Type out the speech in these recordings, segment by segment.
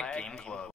Lag Game Club.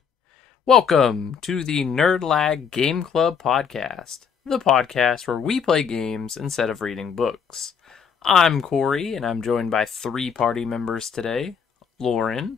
Welcome to the Nerd Lag Game Club podcast, the podcast where we play games instead of reading books. I'm Corey, and I'm joined by three party members today Lauren,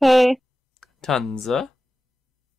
Hey, Tonsa,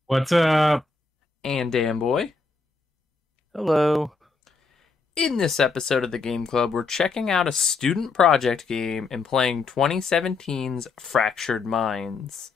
What's up? and Danboy. Hello. In this episode of the Game Club, we're checking out a student project game and playing 2017's Fractured Minds.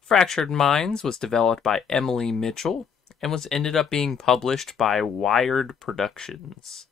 Fractured Minds was developed by Emily Mitchell and was ended up being published by Wired Productions.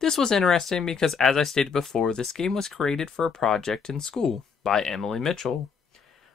This was interesting because, as I stated before, this game was created for a project in school by Emily Mitchell.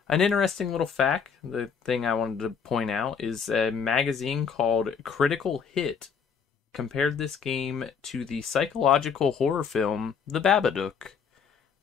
An interesting little fact, the thing I wanted to point out, is a magazine called Critical Hit compared this game to the psychological horror film The Babadook,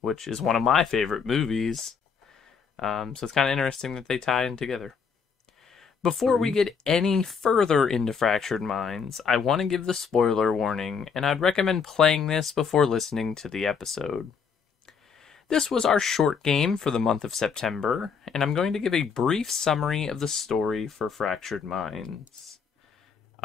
which is one of my favorite movies. Um, so it's kind of interesting that they tie in together. Before we get any further into Fractured Minds, I want to give the spoiler warning, and I'd recommend playing this before listening to the episode. This was our short game for the month of September, and I'm going to give a brief summary of the story for Fractured Minds.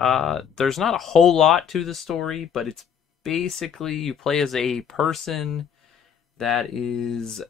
Uh, there's not a whole lot to the story, but it's basically you play as a person that is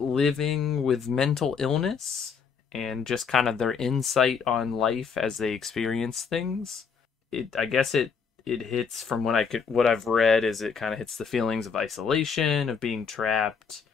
living with mental illness and just kind of their insight on life as they experience things. It, I guess it it hits from what I could what I've read is it kind of hits the feelings of isolation, of being trapped,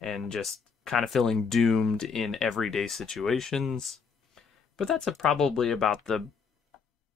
and just kind of feeling doomed in everyday situations. But that's a, probably about the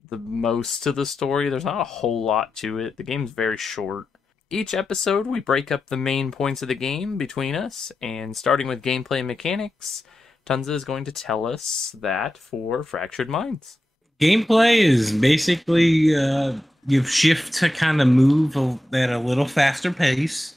the most to the story. There's not a whole lot to it. The game's very short. Each episode, we break up the main points of the game between us, and starting with gameplay and mechanics, Tonsa is going to tell us that for Fractured Minds. Gameplay is basically uh, you shift to kind of move at a little faster pace.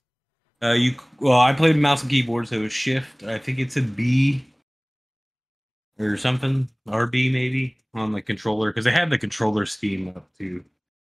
Uh, you well, I played mouse and keyboard, so shift. I think it's a B or something, RB maybe on the controller because they had the controller scheme up too.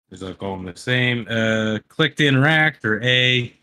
There's like all the same. Uh, click to interact or A,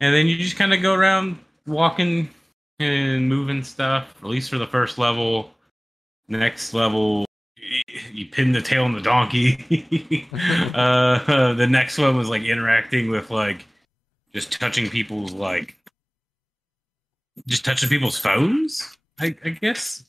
and then you just kind of go around walking and moving stuff. At least for the first level. Next level, you pin the tail on the donkey. uh, the next one was like interacting with like just touching people's like just touching people's phones. I, I guess.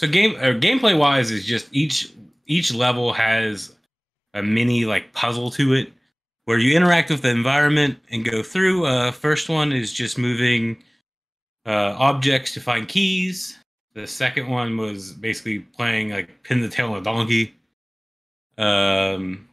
So game or gameplay wise is just each each level has a mini like puzzle to it where you interact with the environment and go through. Uh, first one is just moving uh, objects to find keys. The second one was basically playing like pin the tail on a donkey. Um,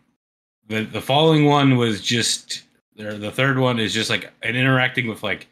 the the following one was just the third one is just like an interacting with like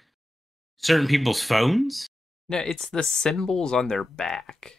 certain people's phones. No, it's the symbols on their back.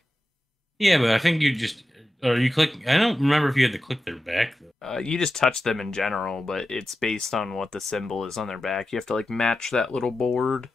Yeah, but I think you just or you click. I don't remember if you had to click their back. Though. Uh, you just touch them in general, but it's based on what the symbol is on their back. You have to like match that little board.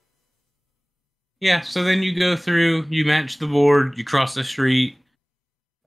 Yeah, so then you go through, you match the board, you cross the street,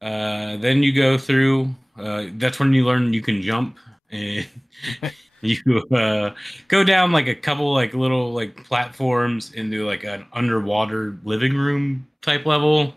uh, then you go through. Uh, that's when you learn you can jump, and you uh, go down like a couple like little like platforms into like an underwater living room type level.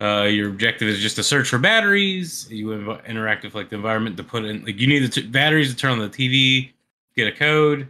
Uh, your objective is just to search for batteries. You interact with like the environment to put in like you need the t- batteries to turn on the TV, get a code,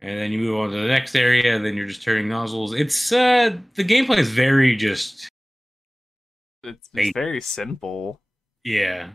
and then you move on to the next area. And then you're just turning nozzles. It's uh the gameplay is very just It's, it's very simple. yeah.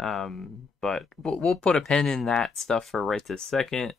Um, but we'll, we'll put a pin in that stuff for right this second.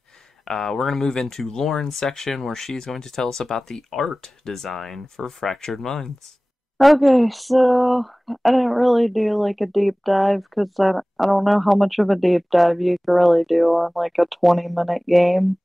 Uh, we're gonna move into Lauren's section where she's going to tell us about the art design for Fractured Minds. Okay, so I didn't really do like a deep dive because I, I don't know how much of a deep dive you can really do on like a 20 minute game.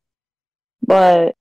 But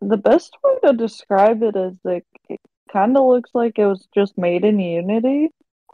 the best way to describe it is like it kind of looks like it was just made in Unity.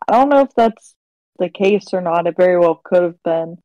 I don't know if that's the case or not. It very well could have been.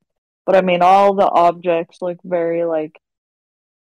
But I mean, all the objects look very like,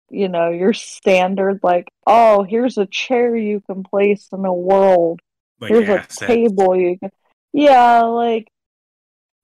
you know, your standard, like, oh, here's a chair you can place in a world. Like Here's a table you can. Yeah, like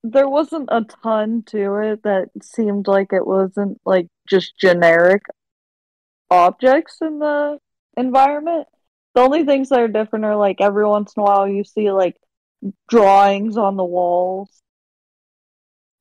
there wasn't a ton to it that seemed like it wasn't like just generic objects in the environment. The only things that are different are like every once in a while you see like drawings on the walls.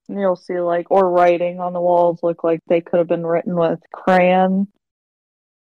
And you'll see like or writing on the walls look like they could have been written with crayon.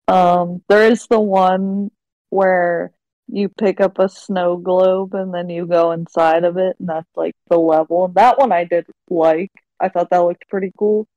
Um, there is the one where you pick up a snow globe and then you go inside of it and that's like the level. That one I did like. I thought that looked pretty cool.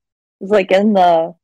It's like in the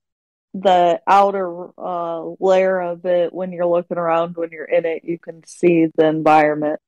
the outer uh, layer of it when you're looking around when you're in it you can see the environment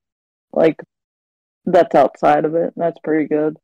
like that's outside of it that's pretty good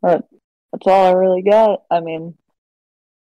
but that's all i really got i mean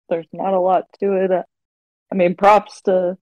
there's not a lot to it i mean props to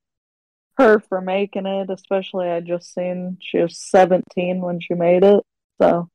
her for making it especially i just seen she was 17 when she made it so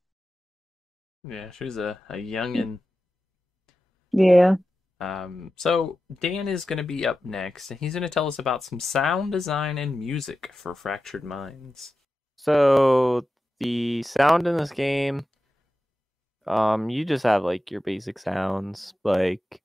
Yeah, she was a, a youngin. yeah Um, so Dan is going to be up next, and he's going to tell us about some sound design and music for Fractured Minds. So the sound in this game, um, you just have like your basic sounds. Like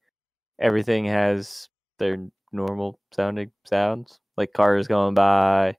everything has their normal sounding sounds, like cars going by.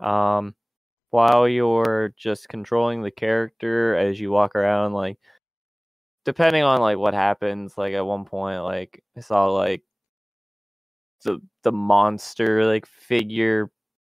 Um, while you're just controlling the character as you walk around, like depending on like what happens, like at one point, like I saw like the the monster like figure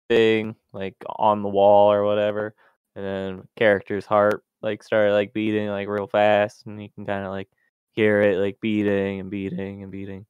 thing like on the wall or whatever and then character's heart like started like beating like real fast and you can kind of like hear it like beating and beating and beating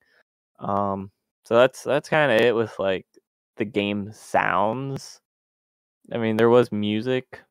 um so that's that's kind of it with like the game sounds. I mean there was music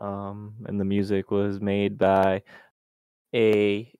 um and the music was made by a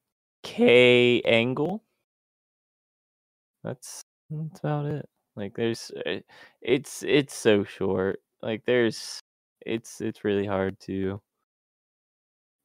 k angle. That's that's about it. Like there's uh, it's it's so short. Like there's it's it's really hard to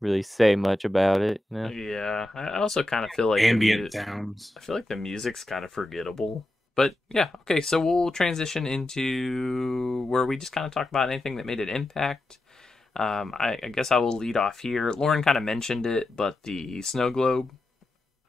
really say much about it you know? Yeah, I I also kind of feel like Ambient mu- sounds. I feel like the music's kind of forgettable. But yeah, okay, so we'll transition into where we just kind of talk about anything that made an impact. Um, I, I guess I will lead off here. Lauren kind of mentioned it, but the snow globe,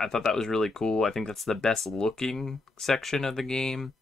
I thought that was really cool. I think that's the best looking section of the game.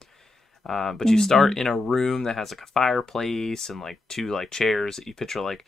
Uh, but you start in a room that has like a fireplace and like two like chairs that you picture like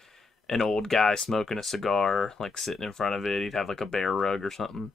an old guy smoking a cigar, like sitting in front of it. He'd have like a bear rug or something.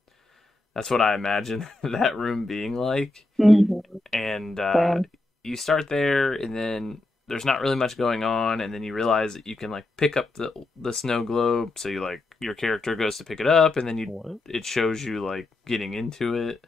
That's what I imagine that room being like. Mhm. And uh, Same. you start there, and then there's not really much going on, and then you realize that you can like pick up the the snow globe. So you like your character goes to pick it up, and then you what it shows you like getting into it.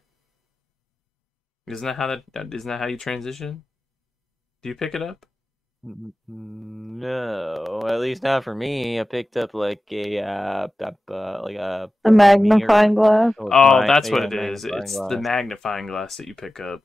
Isn't that how that isn't that how you transition? Do you pick it up? N- no at least not for me. I picked up like a uh, uh, like a the magnifying glass? Oh, Oh, that's what yeah, it is. magnifying It's the magnifying glass that you pick up,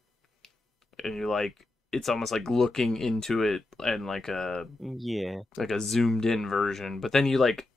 and you're like it's almost like looking into it and like a yeah. like a zoomed in version. But then you like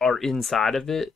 are inside of it,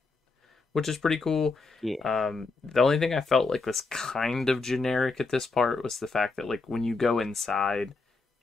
which is pretty cool. yeah. Um, the only thing I felt like was kind of generic at this part was the fact that like when you go inside,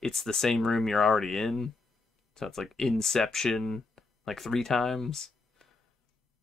it's the same room you're already in, so it's like Inception like three times.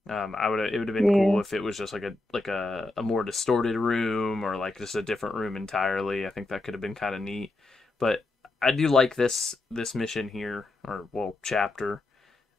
Um, I would it would have been cool if it was just like a like a, a more distorted room or like just a different room entirely. I think that could have been kind of neat. But I do like this this mission here or well chapter.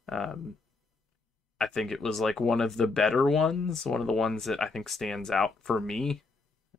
Um, I think it was like one of the better ones, one of the ones that I think stands out for me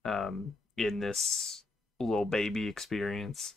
um, in this little baby experience.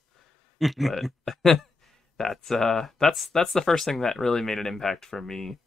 But that's uh, that's that's the first thing that really made an impact for me.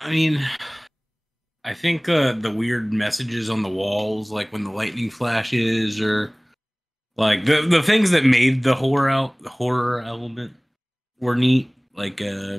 I mean, I think uh, the weird messages on the walls, like when the lightning flashes, or like the the things that made the horror el- the horror element were neat. Like, uh,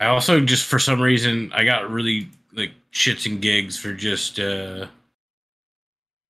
I also just for some reason I got really like shits and gigs for just uh,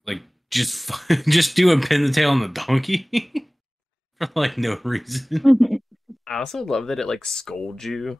like just just doing pin the tail on the donkey for like no reason. I also love that it like scolds you.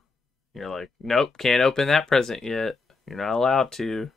You're like, nope, can't open that present yet. You're not allowed to.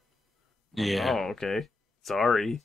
Yeah. Oh, okay. Sorry.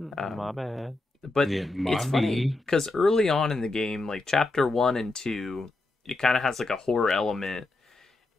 Mm, Um, my bad But yeah, it's funny because early on in the game, like chapter one and two, it kind of has like a horror element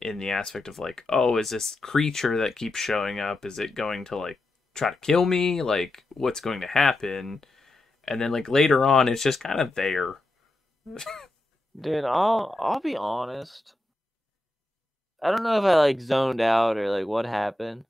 in the aspect of like, oh, is this creature that keeps showing up? Is it going to like try to kill me? Like, what's going to happen? And then like later on, it's just kind of there. Dude, I'll I'll be honest. I don't know if I like zoned out or like what happened.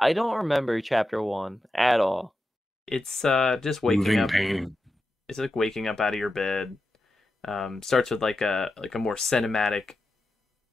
I don't remember chapter one at all. It's uh just waking Moving up. painting. It's like waking up out of your bed. Um, starts with like a like a more cinematic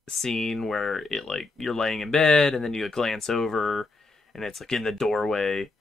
scene where it like you're laying in bed and then you glance over and it's like in the doorway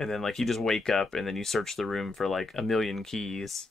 and then like you just wake up and then you search the room for like a million keys.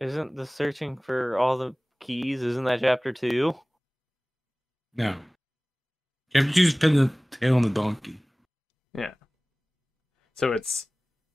Isn't the searching for all the keys? Isn't that chapter two? No. You have to just pin the tail on the donkey. Yeah. So it's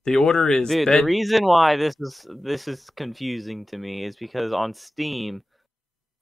the order is Dude, bed- the reason why this is this is confusing to me is because on Steam,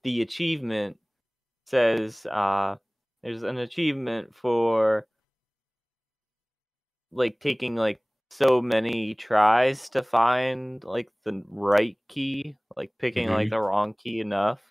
the achievement says uh there's an achievement for like taking like so many tries to find like the right key, like picking like the wrong key enough.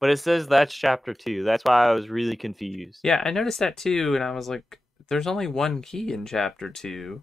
But it says that's chapter two. That's why I was really confused. Yeah, I noticed that too, and I was like, "There's only one key in chapter two.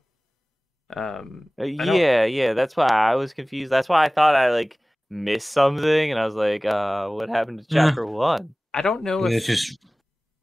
Um, Uh, yeah, yeah, that's why I was confused. That's why I thought I like missed something, and I was like, uh, what happened to Yeah. chapter one? I don't know Yeah, if it's just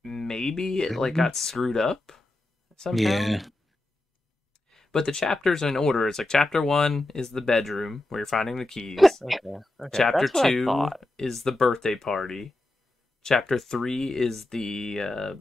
maybe it like Mhm. got screwed up somehow. yeah. But the chapters are in order. It's like chapter one is the bedroom where you're finding the keys. Okay, okay. chapter that's two is the birthday party. Chapter three is the uh,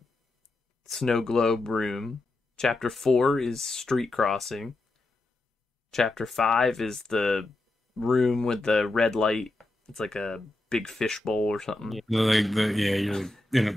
snow globe room. Chapter four is street crossing. Chapter five is the room with the red light. It's like a big fish bowl or something. Yeah. Like the yeah, you're like in a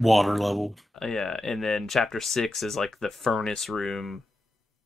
water level. Uh, yeah, and then chapter six is like the furnace room,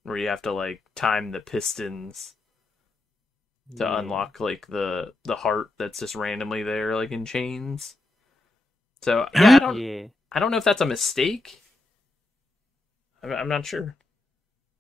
where you have to like time the pistons to Yeah. unlock like the the heart that's just randomly there, like in chains. So yeah, I don't Yeah. I don't know if that's a mistake. I'm, I'm not sure.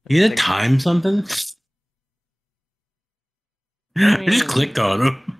You had to time something? I, just mean- clicked on him.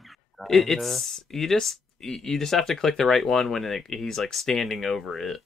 It, it's you just you you just have to click the right one when like, he's like standing over it.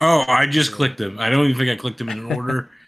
Oh, I just clicked him. I don't even think I clicked him in order.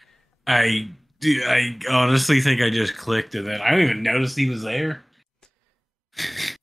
I do. I honestly think I just clicked and then I don't even notice he was there.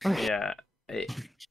Yeah. I-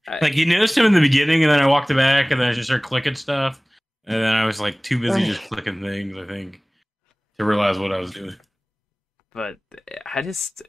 I- Like you noticed him in the beginning, and then I walked back, and then I just started clicking stuff, and then I was like too busy just clicking things. I think to realize what I was doing. but I just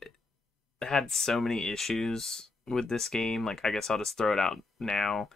had so many issues with this game. Like, I guess I'll just throw it out now.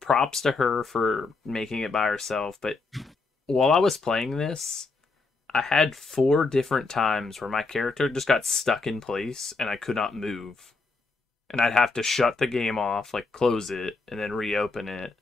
Props to her for making it by herself, but while I was playing this, I had four different times where my character just got stuck in place and I could not move. And I'd have to shut the game off, like close it, and then reopen it.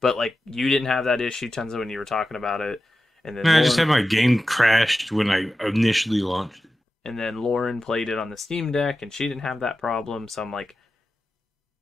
But like you didn't have that issue, Tonsa, when you were talking about it. And then I just had my game crashed when I initially launched it. and then Lauren played it on the Steam Deck and she didn't have that problem. So I'm like,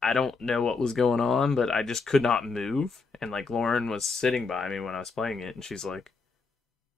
I don't know what was going on, but I just could not move. And like Lauren was sitting by me when I was playing it, and she's like,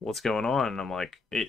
"What's going on?" And I'm like, "It."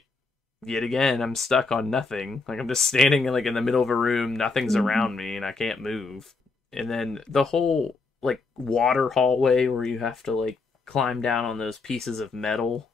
Yet again, I'm stuck on nothing. Like I'm just standing like in the middle of a room, nothing's Mhm. around me, and I can't move. And then the whole like water hallway where you have to like climb down on those pieces of metal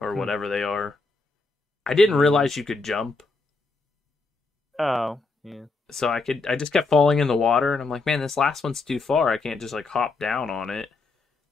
or Hmm. whatever they are. I didn't realize you could jump, Oh, yeah. so I could I just kept falling in the water, and I'm like, man, this last one's too far. I can't just like hop down on it.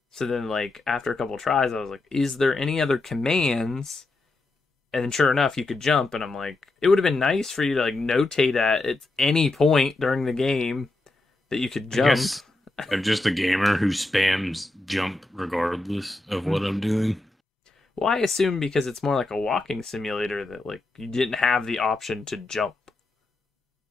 So then, like after a couple tries, I was like, is there any other commands? And then, sure enough, you could jump, and I'm like, it would have been nice for you to like notate at at any point during the game that you could I jump. I'm just a gamer who spams jump regardless of what I'm doing. Well, I assume because it's more like a walking simulator that like you didn't have the option to jump.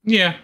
Yeah,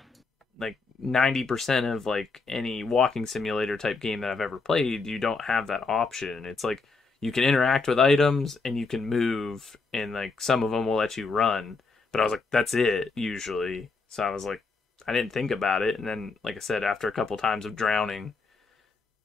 like 90% of like any walking simulator type game that I've ever played, you don't have that option. It's like you can interact with items and you can move and like some of them will let you run. But I was like that's it usually. So I was like I didn't think about it and then like I said after a couple times of drowning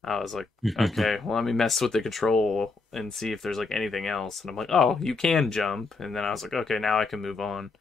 I was like okay, well let me mess with the control and see if there's like anything else and I'm like oh, you can jump and then I was like okay, now I can move on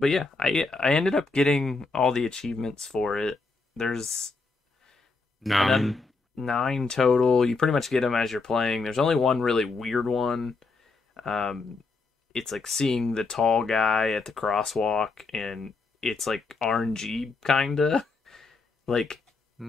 but yeah, I I ended up getting all the achievements for it. There's nine. nine total. You pretty much get them as you're playing. There's only one really weird one. Um, it's like seeing the tall guy at the crosswalk and it's like RNG kinda. Like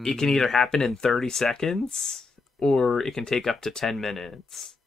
it can Mm. either happen in 30 seconds or it can take up to 10 minutes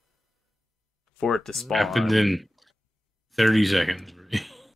for it to spawn. Happened in thirty seconds.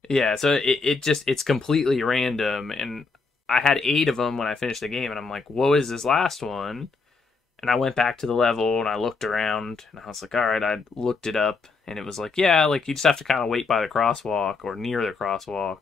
Yeah, so it, it just it's completely random and I had 8 of them when I finished the game and I'm like, "What is this last one?" And I went back to the level and I looked around and I was like, "All right, I looked it up." And it was like, "Yeah, like you just have to kind of wait by the crosswalk or near the crosswalk."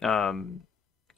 Um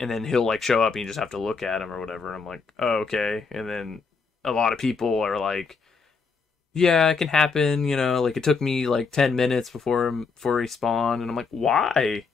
and then he'll like show up and you just have to look at him or whatever. And I'm like, "Oh, okay." And then a lot of people are like, yeah, it can happen. You know, like it took me like ten minutes before him before he spawned, and I'm like, why?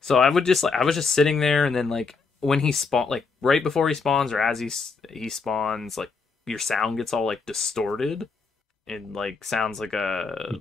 So I would just like I was just sitting there, and then like when he spawn, like right before he spawns or as he he spawns, like your sound gets all like distorted, and like sounds like a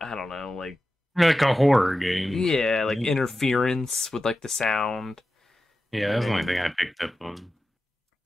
I don't know, like like a horror game. yeah, like interference with like the sound. Yeah, that's the only thing I picked up on.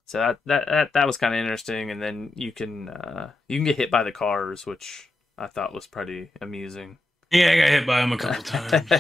So that that that, that was kind of interesting, and then you can uh, you can get hit by the cars, which I thought was pretty amusing. Yeah, I got hit by them a couple times.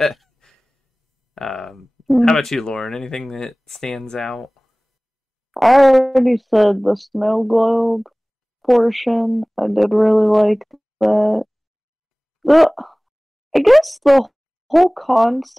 um, how about you, Lauren? Anything that stands out? I already said the snow globe portion. I did really like that. The I guess the whole concept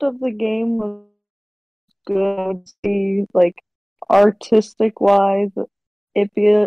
of the game was good. See, like artistic wise, it be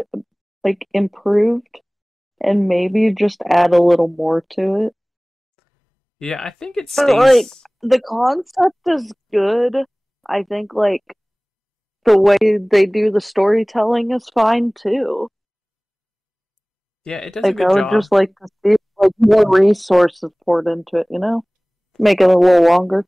like improved, and maybe just add a little more to it. Yeah, I think it's stays. like, the concept is good. I think like the way they do the storytelling is fine too. yeah, it does a Like good I would job. just like to see like more resources poured into it, you know? Make it a little longer.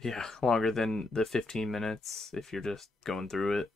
Yeah, longer than the 15 minutes if you're just going through it.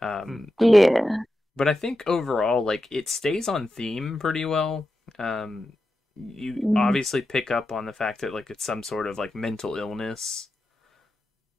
Um, Yeah. but I think overall, like it stays on theme pretty well. Um, you Mhm. obviously pick up on the fact that like it's some sort of like mental illness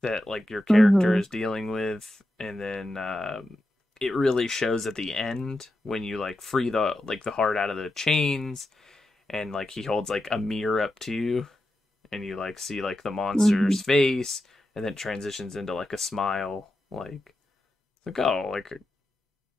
that like your character Mhm. is dealing with, and then um, it really shows at the end when you like free the like the heart out of the chains, and like he holds like a mirror up to you, and you like see like the monster's face, and then transitions into like a smile, like like oh like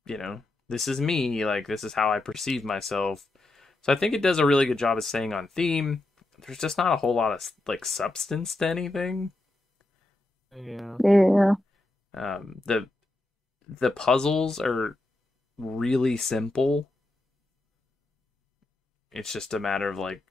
you know this is me like this is how i perceive myself. So i think it does a really good job of staying on theme. There's just not a whole lot of like substance to anything. Yeah. Yeah. um the the puzzles are really simple. It's just a matter of like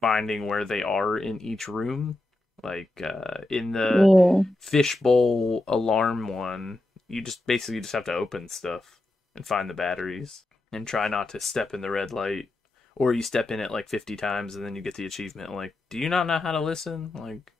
finding where they are in each room like uh in the Yeah. fishbowl alarm one, you just basically just have to open stuff and find the batteries and try not to step in the red light. Or you step in it like 50 times and then you get the achievement like, do you not know how to listen? Like,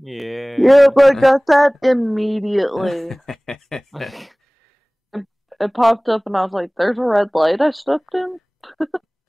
Yeah. Yeah, but I got that immediately. It popped up and I was like, there's a red light I stepped in?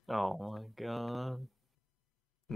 oh my god.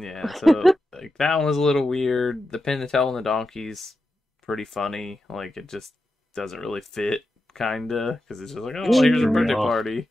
Yeah, so like that one was a little weird. The pin, the tail, and the donkey's pretty funny. Like, it just doesn't really fit, kinda, because it's just like, oh, here's a birthday party.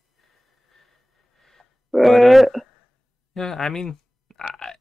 Right. uh, Yeah, I mean, I,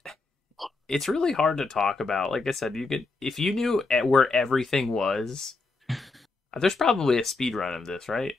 it's really hard to talk about. Like I said, you could if you knew where everything was. There's probably a speed run of this, right?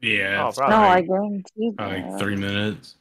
Yeah, Oh, probably. no, I guarantee that. like three minutes.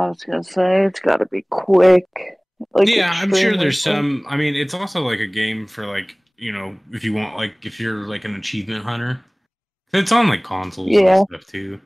I was gonna say it's gotta be quick. Like yeah, I'm sure there's quick. some. I mean, it's also like a game for like you know if you want like if you're like an achievement hunter. It's on like consoles Yeah. and stuff too.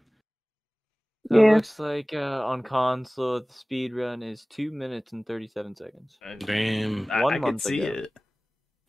So it Yeah. looks like uh, on console the speed run is two minutes and thirty seven seconds. Damn. I, One I could month see ago.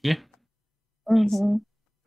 it. Mhm.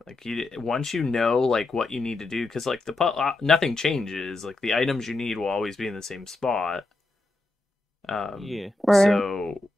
Like you, once you know like what you need to do, because like the pu- uh, nothing changes. Like the items you need will always be in the same spot. Um, Yeah. Right. So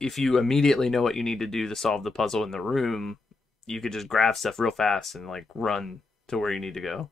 if you immediately know what you need to do to solve the puzzle in the room, you could just grab stuff real fast and like run to where you need to go.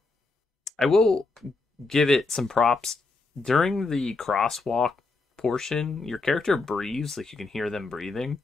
I will give it some props during the crosswalk portion. Your character breathes, like you can hear them breathing.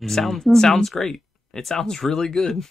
Mhm. Sounds Mhm. sounds great. It sounds really good.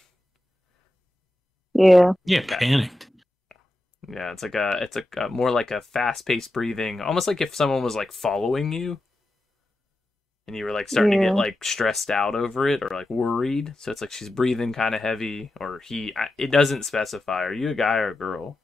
Yeah. Yeah, panicked. Yeah, it's like a it's a, a more like a fast paced breathing, almost like if someone was like following you, and you were like starting to get like stressed out over it or like worried. So it's like she's breathing kind of heavy, or he. I- It doesn't specify. Are you a guy or a girl?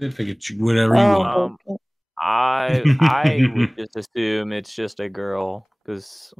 I think it's whatever you Oh, want. Um, okay. I I would just assume it's just a girl because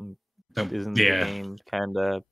isn't the yeah. game kind of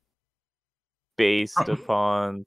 based upon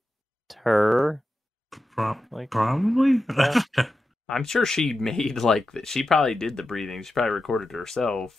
her? Pro- Like probably. Yeah. I'm sure she made like she probably did the breathing. She probably recorded herself.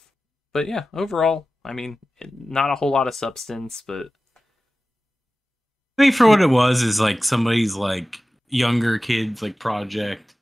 But yeah, overall, I mean, not a whole lot of substance, but I think for what it was is like somebody's like younger kids like project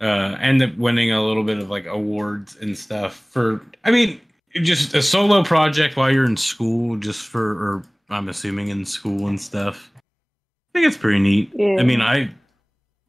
uh end up winning a little bit of like awards and stuff for I mean just a solo project while you're in school just for or I'm assuming in school and stuff. I think it's pretty neat. Yeah. I mean I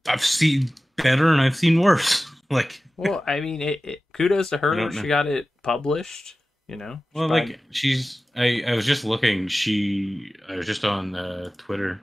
I've seen better and I've seen worse. Like well, I mean, it, it, kudos to her. She got it published. You know, She Well, probably- like she's, I, I was just looking. She, I was just on uh, Twitter,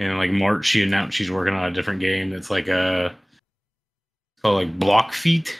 and like March, she announced she's working on a different game. It's like a, it's called like Block Feet,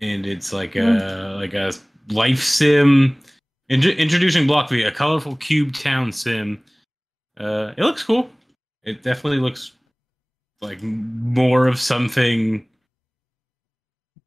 and it's like a like a life sim. Int- introducing Block Feet, a colorful cube town sim. Uh, it looks cool. It definitely looks like more of something.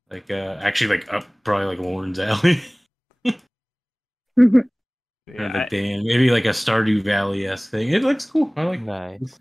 Like uh, actually, like up probably like Warren's alley. yeah, Yeah, I- like Dan, maybe like a Stardew Valley s thing. It looks cool. I like. nice.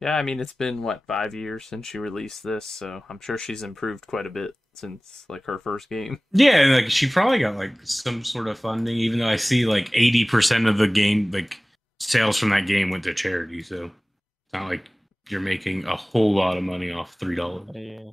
yeah. I mean, it's been what five years since she released this, so I'm sure she's improved quite a bit since like her first game. Yeah, and, like she probably got like some sort of funding, even though I see like eighty percent of the game, like sales from that game went to charity. So it's not like you're making a whole lot of money off three dollars. Yeah.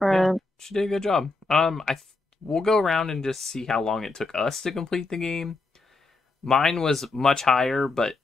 Right. She did a good job. Um, I th- we'll go around and just see how long it took us to complete the game. Mine was much higher, but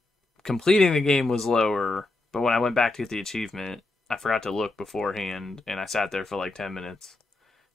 completing the game was lower. But when I went back to get the achievement, I forgot to look beforehand, and I sat there for like ten minutes.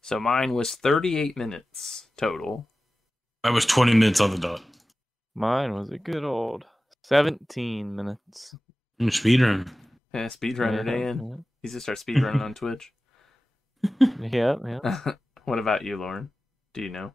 So mine was thirty-eight minutes total. I was twenty minutes on the dot. Mine was a good old 17 minutes. I'm a speedrunner. Yeah, speedrunner yeah, Dan. He's just start speedrunning on Twitch. Yeah, yeah. what about you, Lauren? Do you know?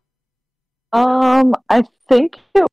Um, I think it was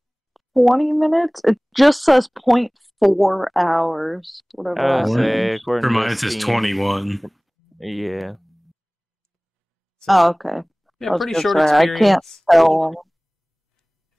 20 minutes. It just says 0.4 hours. Whatever. I that would Wow. say, according For to mine, it says twenty one. Yeah. So, Oh, okay. yeah, I was pretty gonna short say, I can't experience. Tell.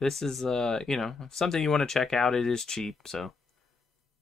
This is uh you know something you want to check out it is cheap so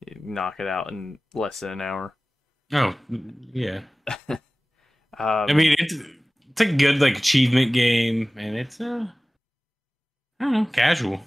you knock it out in less than an hour Oh yeah. um, I mean, it's it's a good like achievement game, and it's uh, I don't know, casual.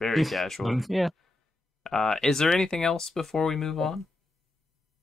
very casual Yeah. uh is there anything else before we move on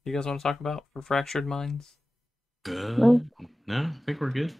you guys want to talk about for fractured minds Good. Mm. No, I think we're good.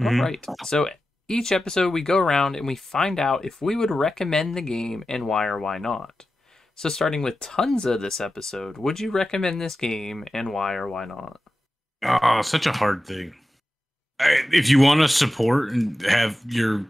All Mhm. right so each episode we go around and we find out if we would recommend the game and why or why not so starting with Tonsa this episode would you recommend this game and why or why not Oh, such a hard thing. I, if you want to support and have your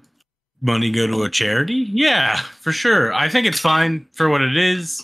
money go to a charity, yeah, for sure. I think it's fine for what it is.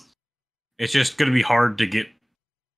It's just going to be hard to get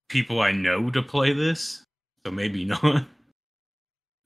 people I know to play this, so maybe not.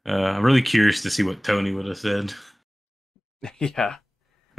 Uh, I'm really curious to see what Tony would have said. yeah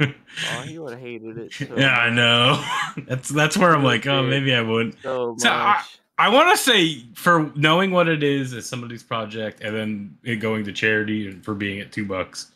Oh, he would have hated it. So yeah, I know. that's that's where I'm like, oh, maybe I would. So So, I- I want to say for knowing what it is as somebody's project and then it going to charity and for being at two bucks,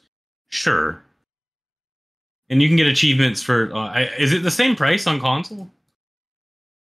sure. And you can get achievements for. Uh, I, is it the same price on console?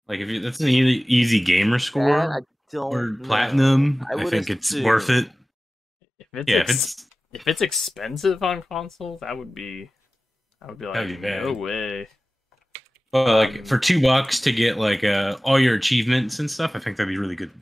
Like if you, that's an easy, easy gamer score That I don't or know. platinum, I, would think it's assume. worth it. If it's, Yeah, ex- if it's if it's expensive on console, that would be, I would be like, That'd be no way. well, like Um, for two bucks to get like uh, all your achievements and stuff, I think that'd be really good.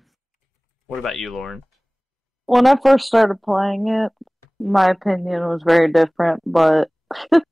What about you, Lauren? When I first started playing it, my opinion was very different, but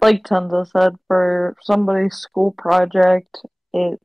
like Tonsa said, for somebody's school project, it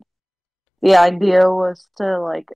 the idea was to like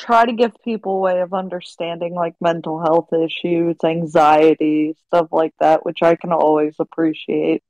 try to give people a way of understanding like mental health issues, anxiety, stuff like that, which I can always appreciate.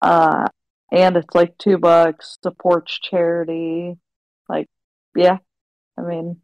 Uh, and it's like two bucks, supports charity. Like, yeah, I mean,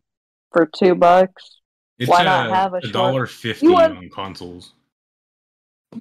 for two bucks, It's Why not uh, have a a dollar fifty on consoles.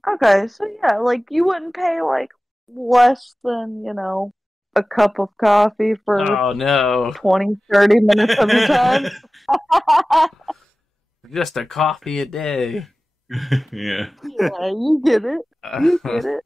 Okay, so yeah, like you wouldn't pay like less than, you know, a cup of coffee for Oh no, 20, 30 minutes of your time. just a coffee a day. yeah. yeah, you get it. You get it.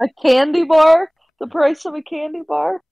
A candy bar? The price of a candy bar?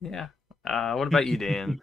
yeah. Uh, what about you, Dan?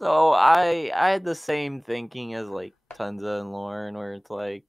So I I had the same thinking as like Tonsa and Lauren, where it's like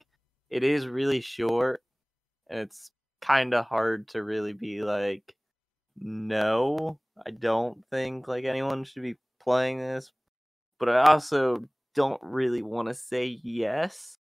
it is really short, and it's kind of hard to really be like, no, I don't think like anyone should be playing this, but I also don't really want to say yes,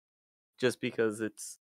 just because it's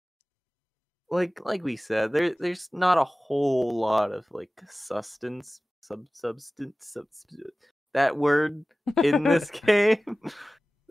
like like we said, there there's not a whole lot of like sustenance sub substance substance that word in this game.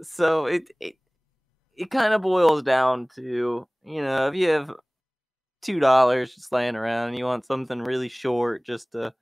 So it it it kind of boils down to you know if you have two dollars just laying around and you want something really short just to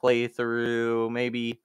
play through, maybe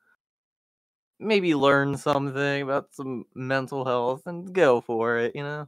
maybe learn something about some mental health and go for it. You know.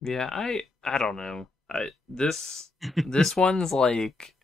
Yeah, I I don't know. I this this one's like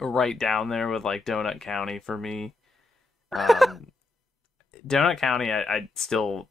right down there with like Donut County for me. Um, Donut County, I, I still,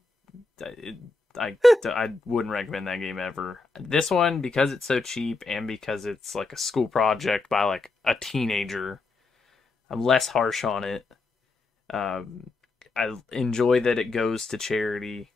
I, I, I wouldn't recommend that game ever. This one, because it's so cheap and because it's like a school project by like a teenager, I'm less harsh on it. Um, I enjoy that it goes to charity,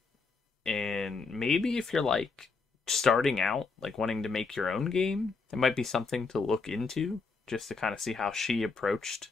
and maybe if you're like starting out, like wanting to make your own game, it might be something to look into just to kind of see how she approached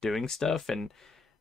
doing stuff. And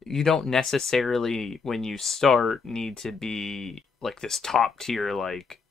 you don't necessarily, when you start, need to be like this top tier, like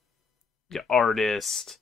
artist,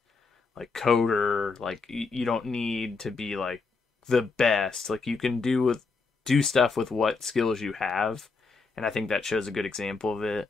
like coder. Like you, don't need to be like the best. Like you can do with do stuff with what skills you have, and I think that shows a good example of it.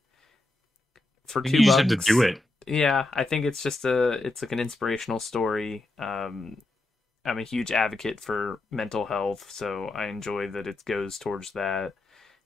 For two You bucks, have to do it. yeah, I think it's just a it's like an inspirational story. Um, I'm a huge advocate for mental health, so I enjoy that it goes towards that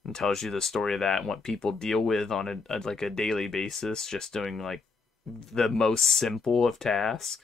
and tells you the story of that and what people deal with on a, a like a daily basis, just doing like the most simple of tasks.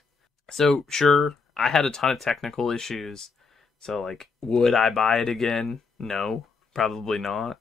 So sure, I had a ton of technical issues. So like, would I buy it again? No, probably not.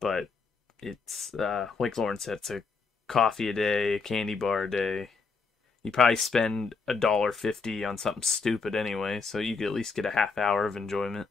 But it's uh, like Lauren said, it's a coffee a day, a candy bar a day. You probably spend a dollar fifty on something stupid anyway, so you could at least get a half hour of enjoyment.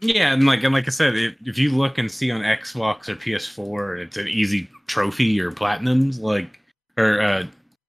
Yeah, and like and like I said, if, if you look and see on Xbox or PS4, it's an easy trophy or platinums, like or uh,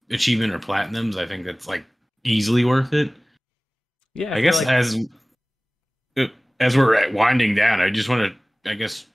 achievement or platinums. I think that's like easily worth it. Yeah, I, feel guess like- as uh, as we're winding down, I just want to, I guess,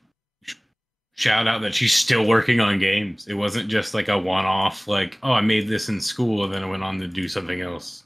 shout out that she's still working on games. It wasn't just like a one-off, like, oh, I made this in school, and then I went on to do something else.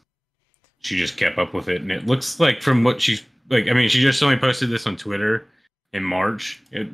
She just kept up with it, and it looks like from what she's like. I mean, she just only posted this on Twitter in March. It,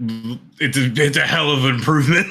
it's a, it's a hell of an improvement.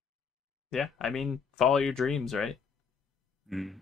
yeah, I mean, follow your dreams, right? Mm.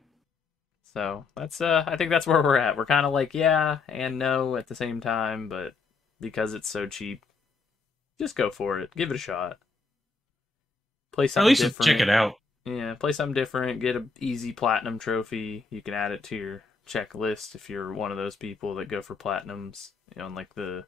So that's uh I think that's where we're at. We're kind of like yeah and no at the same time, but because it's so cheap, just go for it. Give it a shot. Play At least different. check it out. Yeah, play something different. Get an easy platinum trophy. You can add it to your checklist if you're one of those people that go for platinums. You know, on like the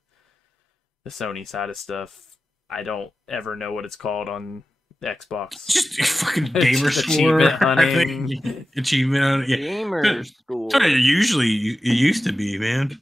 the Sony side of stuff. I don't ever know what it's called on Xbox. Just fucking gamer score. achievement I hunting. think. Achievement hunting. Yeah. Gamer school. That's what it usually it used to be, man.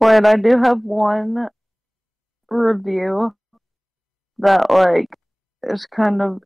Wait, I do have one review that like is kind of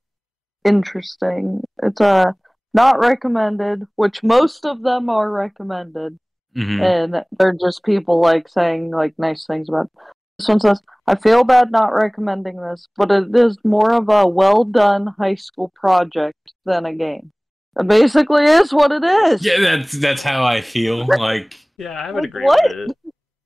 interesting. It's uh not recommended, which most of them are recommended, Mhm. and they're just people like saying like nice things about. It. This one says, "I feel bad not recommending this, but it is more of a well done high school project than a game." It basically is what it is. Yeah, that's that's how I feel. Like Yeah, I would Like, agree what? with it.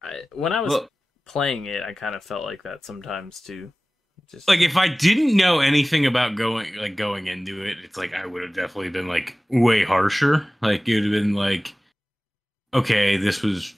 I, when I was Well- playing it, I kind of felt like that sometimes too. Just like if I didn't know anything about going like going into it, it's like I would have definitely been like way harsher. Like it would have been like okay, this was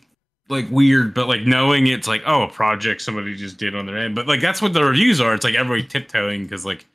like weird, but like knowing it's like oh a project somebody just did on their end, but like that's what the reviews are. It's like everybody tiptoeing because like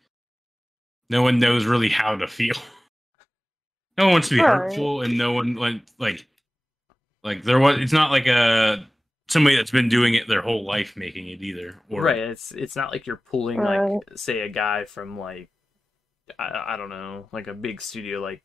no one knows really how to feel. no one wants to be Right. hurtful, and no one like like like there was. It's not like a somebody that's been doing it their whole life making it either. Or right. It's it's not like you're pulling Right. like say a guy from like I, I don't know like a big studio like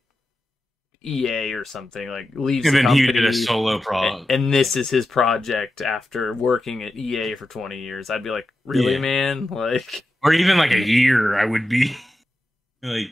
EA or something like leaves and the then he did a solo pro. and, and this is his project after working at EA for 20 years. I'd be like, really, Yeah. man? Like, or even like a year, I would be like,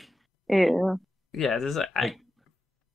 Yeah. yeah, this I, Like-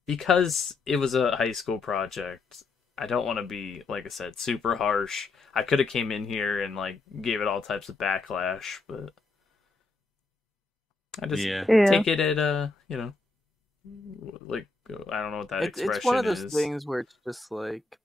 because it was a high school project. I don't want to be like I said super harsh. I could have came in here and like gave it all types of backlash, but I just yeah, Yeah. take it at uh you know like I don't know what that It's, expression it's one of those is. things where it's just like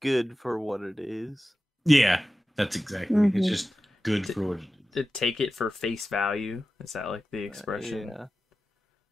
good for what it is. yeah, that's exactly. It's Mhm. just good for what it is. To take it for face value. Is that like the Uh, expression? yeah.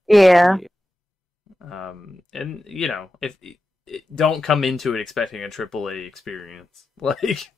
Yeah. um and you know if it, don't come into it expecting a triple a experience like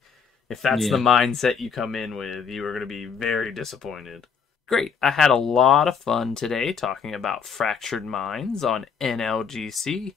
if that's the mindset you come in with you are going to be very disappointed great i had a lot of fun today talking about fractured minds on nlgc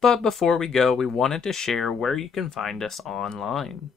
but before we go we wanted to share where you can find us online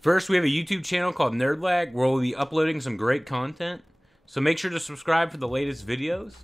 First, we have a YouTube channel called Nerdlag where we'll be uploading some great content. So make sure to subscribe for the latest videos.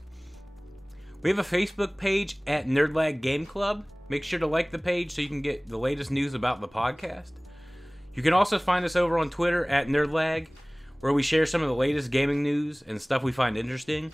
We have a Facebook page at Nerdlag Game Club. Make sure to like the page so you can get the latest news about the podcast. You can also find us over on Twitter at Nerdlag, where we share some of the latest gaming news and stuff we find interesting.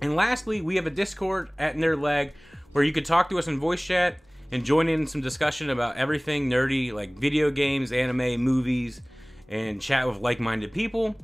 And lastly, we have a Discord at Nerdlag where you can talk to us in voice chat and join in some discussion about everything nerdy like video games, anime, movies, and chat with like minded people.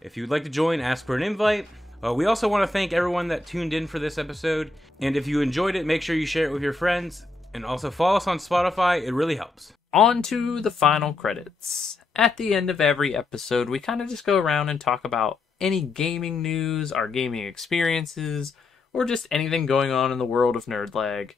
If you'd like to join, ask for an invite. Uh, we also want to thank everyone that tuned in for this episode. And if you enjoyed it, make sure you share it with your friends. And also follow us on Spotify, it really helps. on to the final credits. At the end of every episode, we kind of just go around and talk about any gaming news, our gaming experiences, or just anything going on in the world of Nerdlag.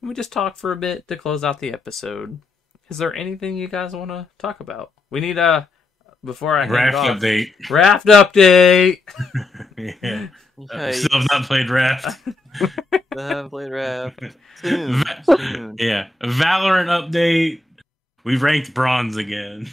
And we just talk for a bit to close out the episode. Is there anything you guys want to talk about? We need a before I hand Raft off, update. Raft update. yeah. I still have not played Raft. I haven't played Raft. Soon, Va- soon. yeah, Valorant update. We ranked bronze again.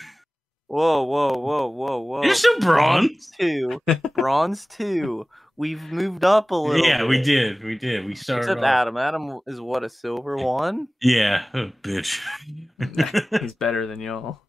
Whoa, whoa, whoa, whoa, whoa. You're still bronze. two. Bronze two. We've moved up a little. Yeah, we did. We did. We started. Except off- Adam. Adam is what a silver one. Yeah, oh, bitch. He's better than y'all.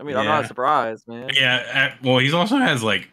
I mean, I'm not surprised, man. yeah. uh, well, he's also has like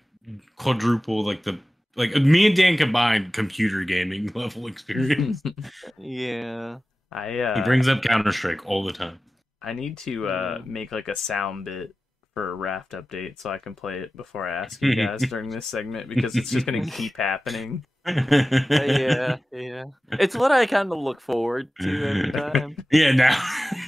quadruple like the like me and Dan combined computer gaming level experience. Yeah. I uh, he brings up Counter Strike all the time. I need to uh, Mm. make like a sound bit for a raft update so I can play it before I ask you guys during this segment because it's just gonna keep happening. Yeah, yeah. It's what I kind of look forward to every time. Yeah, now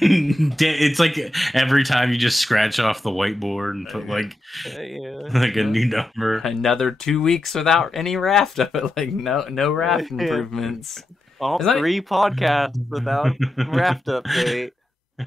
it's like every time you just scratch off the whiteboard and put like Uh, yeah. like a new number. Another two weeks without any raft of it, like no no raft Yeah. improvements. All Is that- three podcasts without raft update.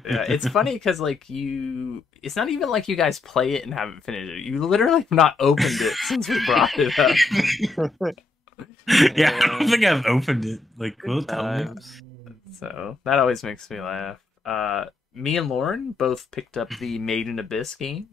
Yeah, it's funny because like you, it's not even like you guys play it and haven't finished it. You literally have not opened it since we brought it up. yeah, I don't think I've opened it. Like, Good will it tell me? times. So that always makes me laugh. Uh, me and Lauren both picked up the Made in Abyss game,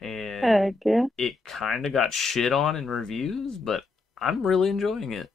and Heck yeah. it kind of got shit on in reviews, but I'm really enjoying it.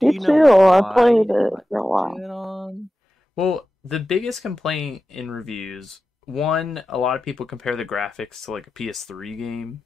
Me you too. know I played it for a while. it on? Well, the biggest complaint in reviews, one, a lot of people compare the graphics to like a PS3 game,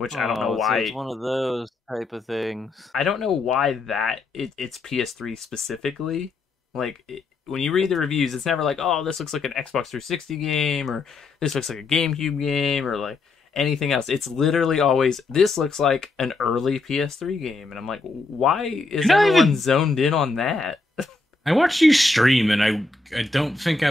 which I don't know Oh, why. it's one of those type of things. I don't know why that it, it's PS3 specifically. Like it, when you read the reviews, it's never like, "Oh, this looks like an Xbox 360 game," or "This looks like a GameCube game," or like anything else. It's literally always, "This looks like an early PS3 game," and I'm like, "Why is everyone even- zoned in on that?" I watched you stream, and I I don't think I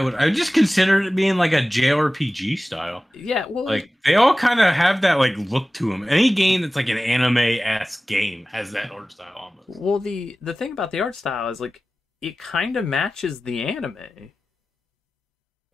would. I would just consider it being like a JRPG style. Yeah, well, Like they all kind of have that like look to them. Any game that's like an anime ass game has that art style almost. Well, the the thing about the art style is like it kind of matches the anime.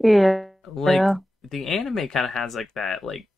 Yeah. Like yeah. the anime kind of has like that like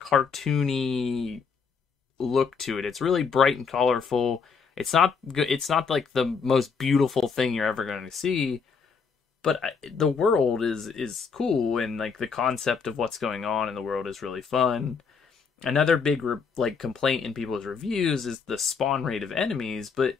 cartoony look to it. It's really bright and colorful. It's not. It's not like the most beautiful thing you're ever going to see, but the world is is cool and like the concept of what's going on in the world is really fun. Another big re- like complaint in people's reviews is the spawn rate of enemies, but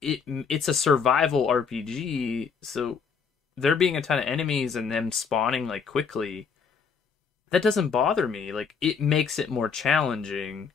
it it's a survival RPG, so there being a ton of enemies and them spawning like quickly that doesn't bother me like it makes it more challenging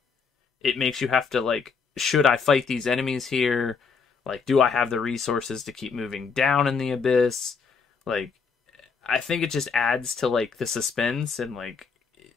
it makes you have to like should i fight these enemies here? Like do i have the resources to keep moving down in the abyss? Like i think it just adds to like the suspense and like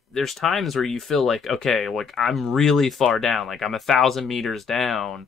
there's times where you feel like okay like i'm really far down like i'm a thousand meters down.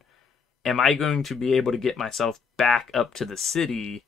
Am i going to be able to get myself back up to the city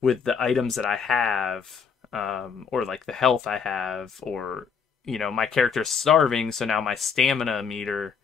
with the items that I have, um, or like the health I have, or you know, my character's starving, so now my stamina meter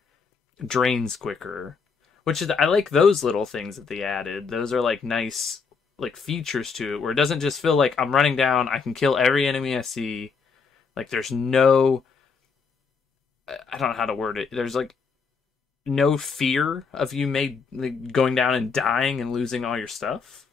drains quicker. Which is I like those little things that they added. Those are like nice like features to it where it doesn't just feel like I'm running down, I can kill every enemy I see. Like there's no I don't know how to word it. There's like no fear of you may like, going down and dying and losing all your stuff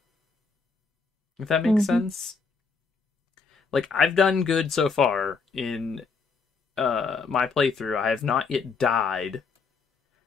if that makes Mhm. sense. Like I've done good so far in uh my playthrough. I have not yet died.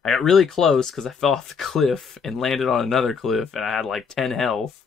I got really close because I fell off the cliff and landed on another cliff, and I had like ten health.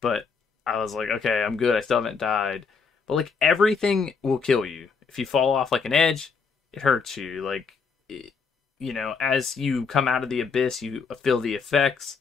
But I was like, okay, I'm good. I still haven't died. But like everything will kill you if you fall off like an edge. It hurts you. Like, it, you know, as you come out of the abyss, you feel the effects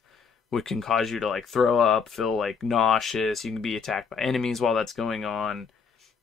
which can cause you to like throw up, feel like nauseous. You can be attacked by enemies while that's going on.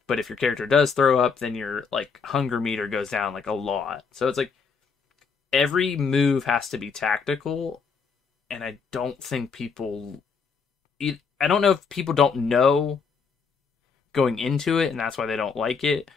But if your character does throw up, then your like hunger meter goes down like a lot. So it's like every move has to be tactical, and I don't think people. I don't know if people don't know going into it, and that's why they don't like it,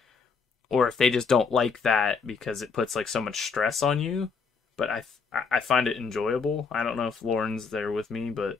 or if they just don't like that because it puts like so much stress on you. But I I find it enjoyable. I don't know if Lauren's there with me, but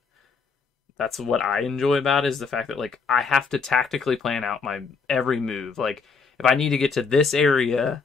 that's what I enjoy about it, is the fact that like I have to tactically plan out my every move. Like if I need to get to this area,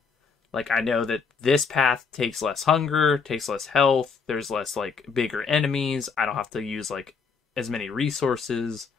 like I know that this path takes less hunger, takes less health, there's less like bigger enemies. I don't have to use like as many resources.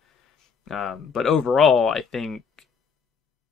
Um, but overall, I think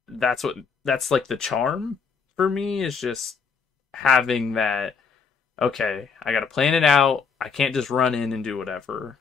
that's what that's like the charm for me is just having that okay, I got to plan it out. I can't just run in and do whatever.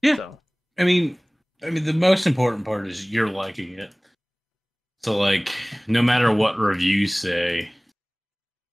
Yeah. So, I mean, I mean, the most important part is you're liking it. So, like, no matter what reviews say,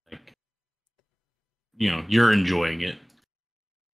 like, you know, you're enjoying it.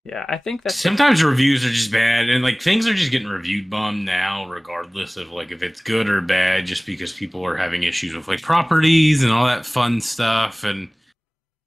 yeah, I think that Sometimes reviews are just bad, and like things are just getting reviewed bummed now, regardless of like if it's good or bad, just because people are having issues with like properties and all that fun stuff, and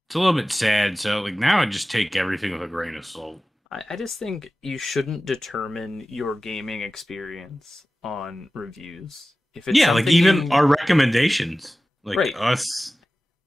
it's a little bit sad. So, like now, I just take everything with a grain of salt. I, I just think you shouldn't determine your gaming experience on reviews. If it's yeah, like even our recommendations, like Right. us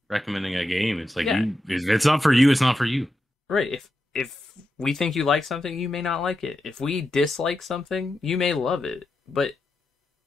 recommending a game, it's like Yeah. you, if it's not for you, it's not for you. right if if we think you like something, you may not like it. If we dislike something, you may love it. But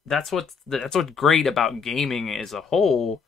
that's what that's what's great about gaming as a whole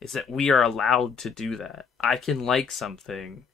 is that we are allowed to do that. I can like something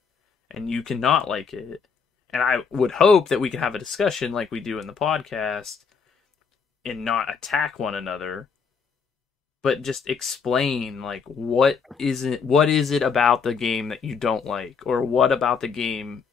and you cannot like it. And I would hope that we can have a discussion like we do in the podcast and not attack one another but just explain like what isn't what is it about the game that you don't like? Or what about the game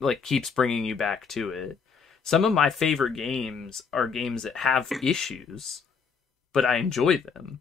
like keeps bringing you back to it? Some of my favorite games are games that have issues but i enjoy them.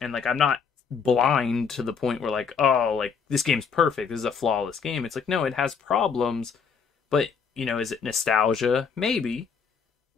And like i'm not blind to the point where like oh like this game's perfect this is a flawless game. It's like no it has problems but you know is it nostalgia? Maybe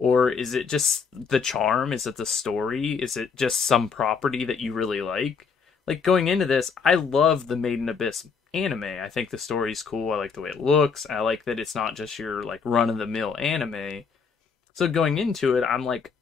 or is it just the charm? Is it the story? Is it just some property that you really like? Like going into this i love the Made in Abyss anime. I think the story's cool. I like the way it looks. I like that it's not just your like run-of-the-mill anime. So going into it i'm like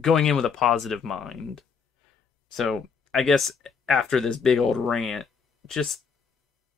going in with a positive mind. So i guess after this big old rant just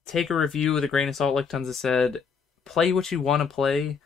take a review with a grain of salt, like Tonsa has said. Play what you want to play,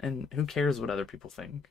and who cares what other people think?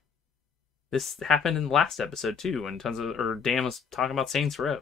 This happened in the last episode too, when Tonsa or Dan was talking about Saints Row.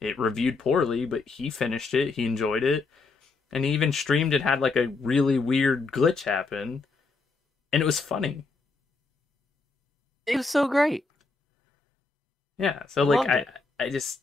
It reviewed poorly, but he finished it. He enjoyed it, and he even streamed it. Had like a really weird glitch happen, and it was funny. It was so great. Yeah, so like I, it. I just,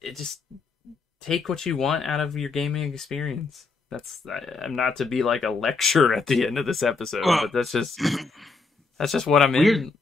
it just take what you want out of your gaming experience. That's I, I'm not to be like a lecture at the end of this episode, but that's just that's just what I'm Weird. in.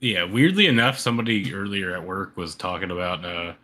Yeah, weirdly enough, somebody earlier at work was talking about. uh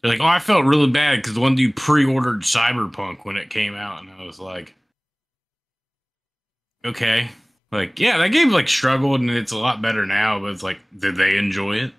They're like, "Oh, I felt really bad because the one dude pre-ordered Cyberpunk when it came out," and I was like, "Okay, like, yeah, that game like struggled, and it's a lot better now. But it's like, did they enjoy it?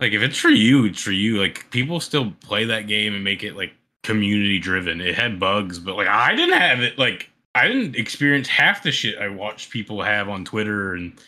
Like, if it's for you, it's for you. Like, people still play that game and make it like community driven. It had bugs, but like, I didn't have it. Like, I didn't experience half the shit I watched people have on Twitter and."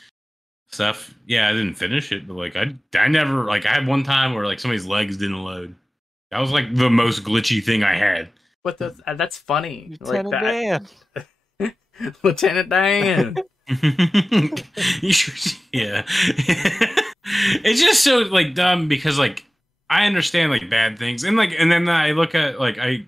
stuff. Yeah, I didn't finish it, but like I, I never like I had one time where like somebody's legs didn't load. That was like the most glitchy thing I had. But that's uh, that's funny. Lieutenant like that, Dan. Lieutenant Dan. you should, yeah. it's just so like dumb because like I understand like bad things and like and then I look at like I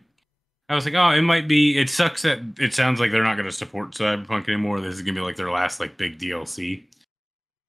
I was like, oh, it might be. It sucks that it sounds like they're not going to support Cyberpunk anymore. This is going to be like their last like big DLC.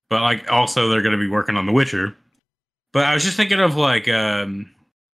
But like also they're going to be working on The Witcher. But I was just thinking of like um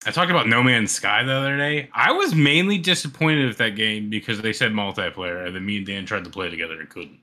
I talked about No Man's Sky the other day. I was mainly disappointed with that game because they said multiplayer, and then me and Dan tried to play together and couldn't.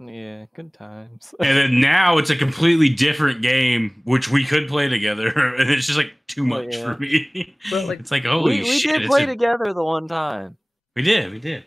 Yeah, good times. And then now it's a completely different game, which we could play together, and it's just like too Oh, much yeah. for me. But, like, it's like holy we we shit! did play a- together the one time. we did, we did.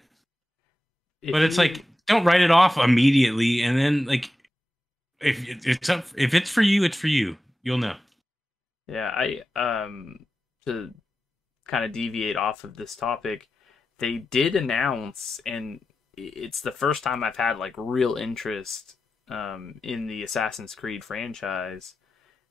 If But it's you- like don't write it off immediately, and then like if it's up, if it's for you, it's for you. You'll know. Yeah, I um to kind of deviate off of this topic, they did announce and i- it's the first time I've had like real interest um in the Assassin's Creed franchise.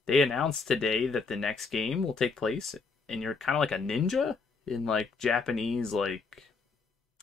They announced today that the next game will take place and you're kind of like a ninja in like Japanese like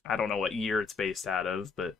I don't know what year it's based out of, but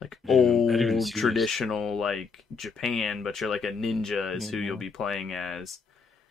like Yeah, I didn't even old traditional like Japan, but you're like a ninja is who you'll be playing as.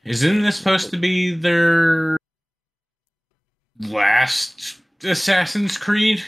Isn't this supposed to be their last Assassin's Creed?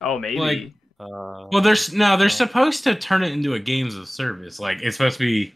Oh, maybe. Like- Uh, Well, there's no. They're supposed to turn it into a games of service. Like it's supposed to be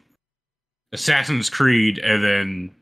Assassin's Creed, and then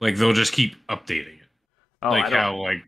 like they'll just keep updating it. oh, I like don't- how like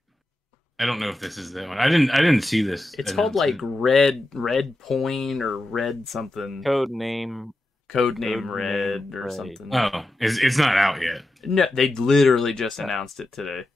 I don't know if this is that one. I didn't. I didn't see this. it's called like. Red Red Point or Red something. code name. Code name Codename Red or Red. something. Oh, it's, it's not out yet. No, they literally just announced it today.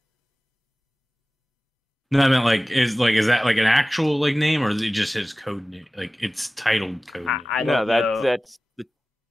No, I meant like is like is that like an actual like name or is it just his code name? Like it's titled code I, name. I no, don't that's know. that's the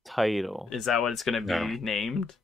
title. Is that what it's going to be No. named?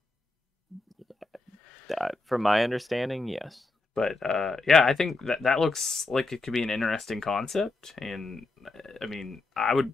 Uh, from my understanding, yes. But uh, yeah, I think that that looks like it could be an interesting concept, and uh, I mean, I would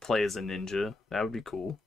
play as a ninja. That would be cool.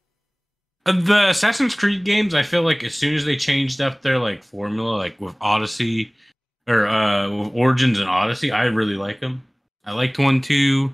Uh, The Assassin's Creed games, I feel like as soon as they changed up their like formula, like with Odyssey or uh Origins and Odyssey, I really like them. I liked one, two,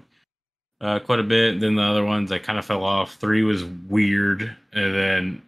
uh, quite a bit. Then the other ones, I kind of fell off. Three was weird, and then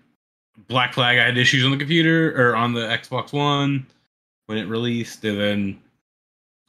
Black Flag, I had issues on the computer or on the Xbox One when it released, and then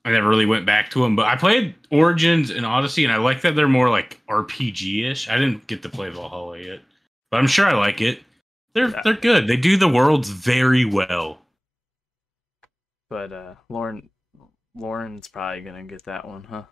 I never really went back to them. But I played Origins and Odyssey, and I like that they're more like RPG ish. I didn't get to play Valhalla yet, but I'm sure I like it. They're Yeah. they're good. They do the worlds very well. But uh, Lauren, Lauren's probably gonna get that one, huh?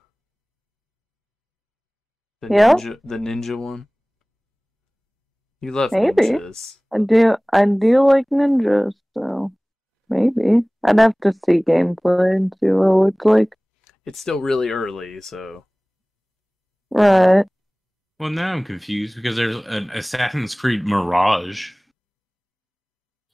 The Yeah. ninja, the ninja one. You love Maybe. ninjas. I do. I do like ninjas, so maybe I'd have to see gameplay and see what it looks like. It's still really early, so Right. Well, now I'm confused because there's an Assassin's Creed Mirage.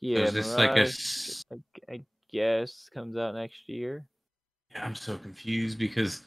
Yeah, is this like a? Mirage, s- I, I guess comes out next year. Yeah, I'm so confused because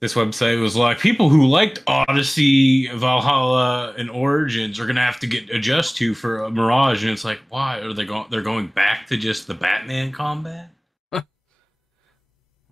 this website was like people who liked Odyssey, Valhalla, and Origins are gonna have to get adjust to for a Mirage, and it's like, why are they going? They're going back to just the Batman combat,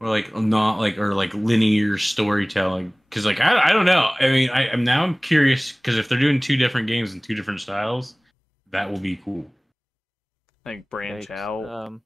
or like not like or like linear storytelling? Because like I, I don't know. I mean, I, I'm now I'm curious because if they're doing two different games in two different styles, that will be cool. Like branch Like, out. Um,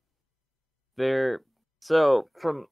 there. So from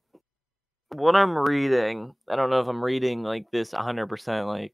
what I'm reading, I don't know if I'm reading like this 100% like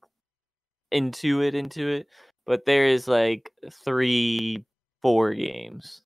into it, into it, but there is like three, four games,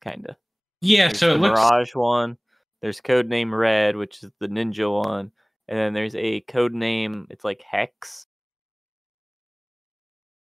kind of. Yeah, There's so it looks Mirage one. There's Codename Red, which is the Ninja one, and then there's a Codename. It's like Hex,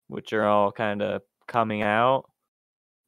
which are all kind of coming out.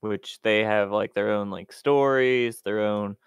Which they have like their own like stories, their own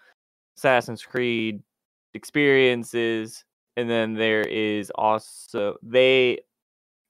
Assassin's Creed experiences, and then there is also they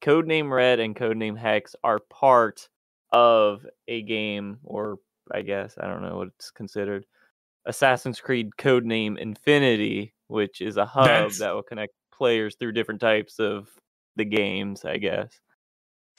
Codename Red and Codename Hex are part of a game, or I guess I don't know what it's considered. Assassin's Creed Codename Infinity, which is a hub That's- that will connect players through different types of the games, I guess.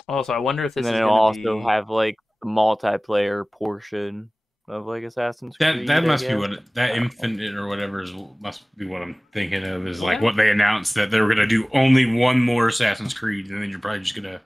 Also, I wonder if this and then is it'll also be... have like multiplayer portion of like Assassin's that Creed. that I must be what it- that I infinite or whatever is must be what I'm thinking of is like Yeah. what they announced that they were gonna do only one more Assassin's Creed and then you're probably just gonna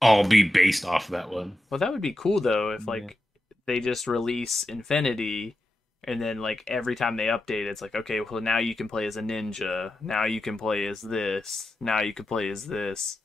all be based off of that one. Well, that would be cool though if Yeah. like they just release Infinity and then like every time they update it's like okay, well now you can play as a ninja. Now you can play as this. Now you can play as this.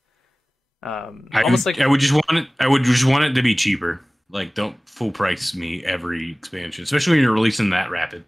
Um I, almost like I would just want it. I would just want it to be cheaper. Like, don't full price me every expansion, especially when you're releasing that rapid.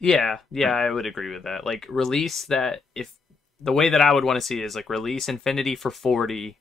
Yeah, yeah, I would agree with that. Like release that if the way that I would want to see it is like release Infinity for 40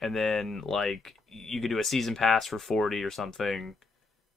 and then like you could do a season pass for 40 or something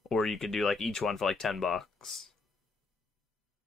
or you could do like each one for like 10 bucks.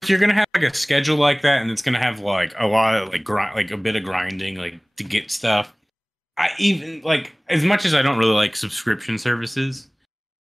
If you're gonna have like a schedule like that, and it's gonna have like a lot of like grind, like a bit of grinding, like to get stuff. I even like as much as I don't really like subscription services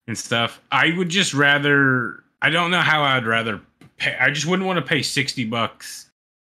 and stuff. I would just rather. I don't know how I'd rather pay. I just wouldn't want to pay sixty bucks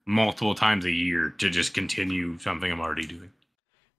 multiple times a year to just continue something I'm already doing.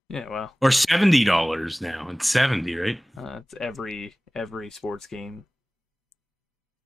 Yeah, well, Or seventy dollars now. It's seventy, right? uh, it's every every sports game.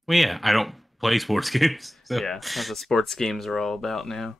Well, yeah. I don't play sports games. So, Yeah, that's what sports games are all about now.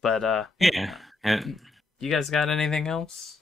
But uh yeah. And you guys got anything else?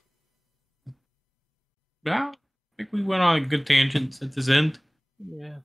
yeah, I think we went on a good tangent at this end. Yeah.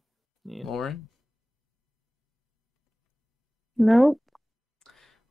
Yeah. Lauren? Nope.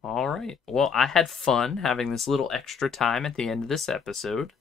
All right. Well, I had fun having this little extra time at the end of this episode,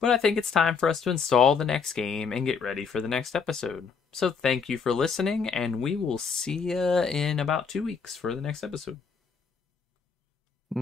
but I think it's time for us to install the next game and get ready for the next episode. So thank you for listening, and we will see you in about two weeks for the next episode.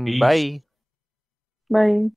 Peace. Bye. Bye.